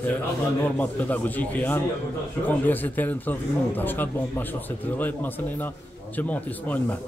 se normat pedagogjike janë që konë dersi deri n' 30 minuta, çka të bon ma shumë se 30, masnejna xhemati s'mujnë me.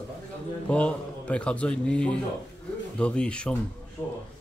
Po, pe ka edhe një ndodhi shumë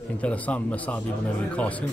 interesant me Sad ibn Ebi Vekasin,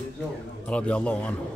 radi Allahu anhu.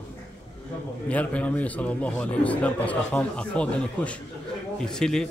Njëherë pejgamberi sallallahu alaihi sallam paska thanë, a ka ndonjëkush i cili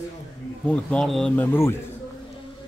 mundet me ardhë dhe me m'rujt.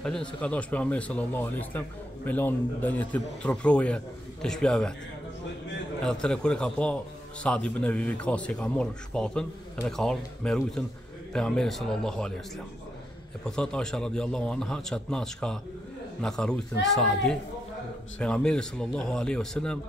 Edhe nëse ka dasht pejgamberi sallallahu alaihi sallam, me lanë ndonjë tip truproje te shpija e vet. Edhe atëherë kur e ka pa Sa'd ibn Abi Waqqas e ka marr shpatën dhe ka ardhur me rujtën pejgamberin sallallahu alaihi wasallam. E po thot Aisha radhiyallahu anha që atë natë çka na ka rujtën Sa'di, pejgamberi sallallahu alaihi wasallam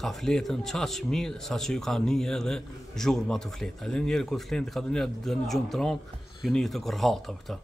ka fletën qaq mirë sa që ju ka ni edhe zhurma të fletë. Edhe njeri kur flen kanjëherë ndonjë gjumë të ranë, ju nin të gërhata këta.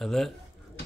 Edhe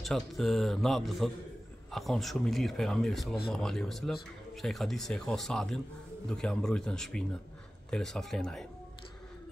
qat natë do thotë a kanë shumë i lirë pejgamberi sallallahu alaihi wasallam, se e ka ditë se e ka Sadin duke ia mbrojtur shpinën derisa flen ai.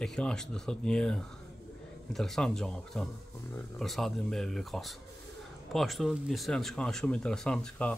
E kjo është do thotë një interesant gjë këtu për Sad ibn Vekasin. Po ashtu një sen çka shumë interesant çka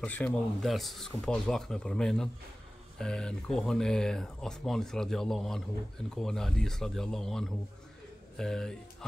për shembull në ders s'kam pas vakt me përmendën në kohën e Osmanit radiallahu anhu, në kohën e Alis radiallahu anhu,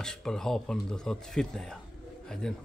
Ashtë përhapën do thotë fitneja. A din.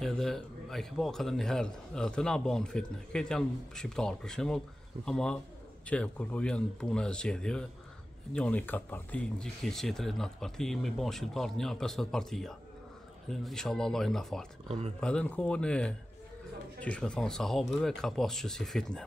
Edhe a e ke pa kanjëherë, edhe te na bën fitne. Krejt janë shqiptarë për shembull, ama qe kur po vjen puna e zgjedhjeve, njëri këtë parti, ky qetri në atë parti, m'i bën shqiptarët nja 50 partia. Inshallah Allahi na falë. Pra edhe në kohën e, qysh me thonë, sahabeve, ka pasë qësi fitne.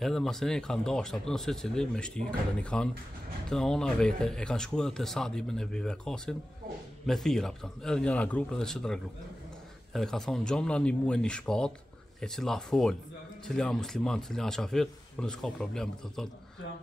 Edhe masnej kanë dashtë, apetën secili me shti, ka ndonjëkan te ona e vet, e kanë shku edhe te Sad ibn Ebi Vekasi, me thirrë apetën, edhe njëra grupë edhe qetra grupë. Edhe ka thonë, gjomani mue një shpatë, e cila folë, cili a musliman, cili a qafir, Unë s'ka problem thot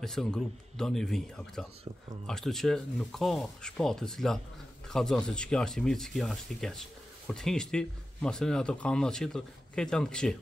me cilin grup doni vij, apetën. Ashtu që nuk ka shpatë e cila të kallzon se qeky është i mirë, qeky është i keq. Kur të hinshti, masërin ato ka nda qitër, krejt janë të këqij.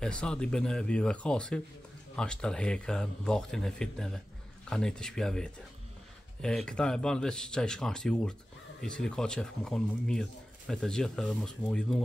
E Sad ibn Ebi Vekasi, ashtë tërhekën, vaktin e fitneve, ka nejt te shpija e vet. E këta e banë veç qai çka është i urtë, i cili ka qef me konë mirë me të gjithë edhe mos m'u idhnu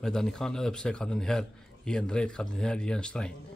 me ndonjëkan edhe pse kanjëherë Je n'drejt kanjëherë je në shtremt.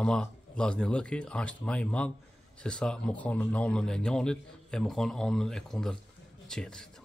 Ama vllaznillëki ashtë ma i madh sesa me konë në onën e njonit e me konë n'onën e kundër qetrit.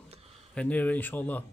E neve, inshallah,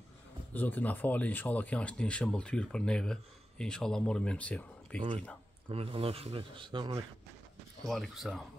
Zoti na fal, inshallah, kjo është një shembëlltyrë për neve, inshallah, marrim mësim prej tina. Amin, Allah shurrit, selamu alaikum. Wa alaikum, selamu.